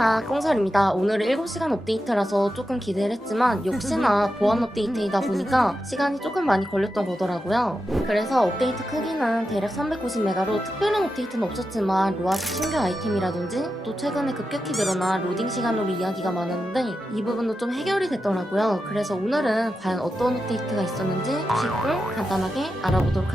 하하 꽁설입니다. 오늘은 7시간 업데이트라서 조금 기대를 했지만 역시나 보안 업데이트이다 보니까 시간이 조금 많이 걸렸던 거더라고요. 그래서 업데이트 크기는 대략 390메가로 특별한 업데이트는 없었지만 로아식 신규 아이템이라든지 또 최근에 급격히 늘어난 로딩 시간으로 이야기가 많았는데 이 부분도 좀 해결이 됐더라고요. 그래서 오늘은 과연 어떤 업데이트가 있었는지 쉽고 간단하게 알아보도록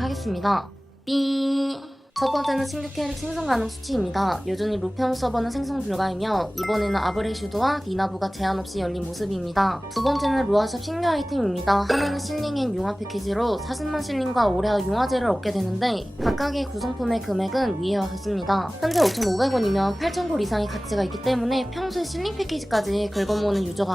하겠습니다. 삐 첫 번째는 신규 캐릭 생성 가능 수치입니다. 여전히 루페온 서버는 생성 불가이며 이번에는 아브레슈드와 니나부가 제한 없이 열린 모습입니다. 두 번째는 로아샵 신규 아이템입니다. 하나는 실링 앤 융화 패키지로 40만 실링과 오레아 융화제를 얻게 되는데 각각의 구성품의 금액은 위에와 같습니다. 현재 5,500원이면 8,000골 이상의 가치가 있기 때문에 평소에 실링 패키지까지 긁어모으는 유저가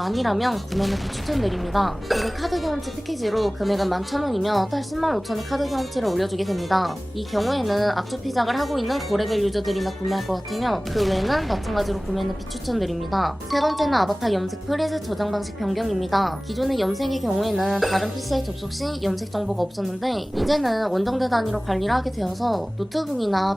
아니라면 구매는 비추천드립니다. 그리고 카드 경험치 패키지로 금액은 11,000원이며 달 10만 5천의 카드 경험치를 올려주게 됩니다. 이 경우에는 악주 피작을 하고 있는 고레벨 유저들이나 구매할 것 같으며 그 외에는 마찬가지로 구매는 비추천드립니다. 세 번째는 아바타 염색 프리셋 저장 방식 변경입니다. 기존의 염색의 경우에는 다른 PC에 접속 시 염색 정보가 없었는데 이제는 원정대 단위로 관리를 하게 되어서 노트북이나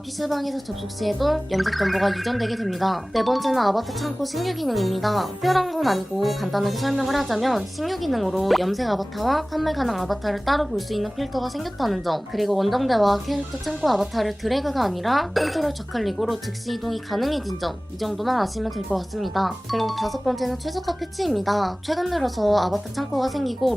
PC방에서 접속 시에도 염색 정보가 이전되게 됩니다. 네 번째는 아바타 창고 신규 기능입니다. 특별한 건 아니고 간단하게 설명을 하자면 신규 기능으로 염색 아바타와 판매 가능 아바타를 따로 볼 수 있는 필터가 생겼다는 점 그리고 원정대와 캐릭터 창고 아바타를 드래그가 아니라 컨트롤 좌클릭으로 즉시 이동이 가능해진 점 이 정도만 아시면 될 것 같습니다. 그리고 다섯 번째는 최저가 패치입니다. 최근 들어서 아바타 창고가 생기고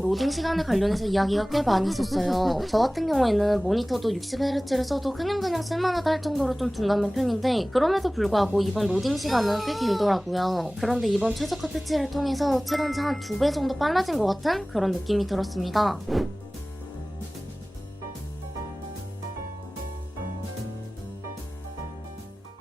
로딩 시간에 관련해서 이야기가 꽤 많이 있었어요. 저 같은 경우에는 모니터도 60Hz를 써도 그냥그냥 쓸만하다 할 정도로 좀 둔감한 편인데 그럼에도 불구하고 이번 로딩 시간은 꽤 길더라고요. 그런데 이번 최저가 패치를 통해서 최단지 한두 배 정도 빨라진 것 같은 그런 느낌이 들었습니다.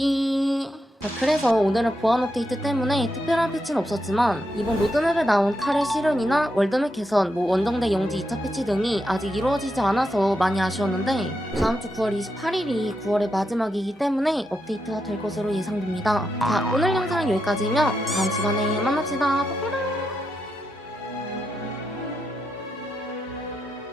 삐. 자, 그래서 오늘은 보안 업데이트 때문에 특별한 패치는 없었지만 이번 로드맵에 나온 탈의 실현이나 월드맵 개선, 뭐 원정대 영지 2차 패치 등이 아직 이루어지지 않아서 많이 아쉬웠는데 다음 주 9월 28일이 9월의 마지막이기 때문에 업데이트가 될 것으로 예상됩니다. 자, 오늘 영상은 여기까지이며 다음 시간에 만납시다. 빠빠라.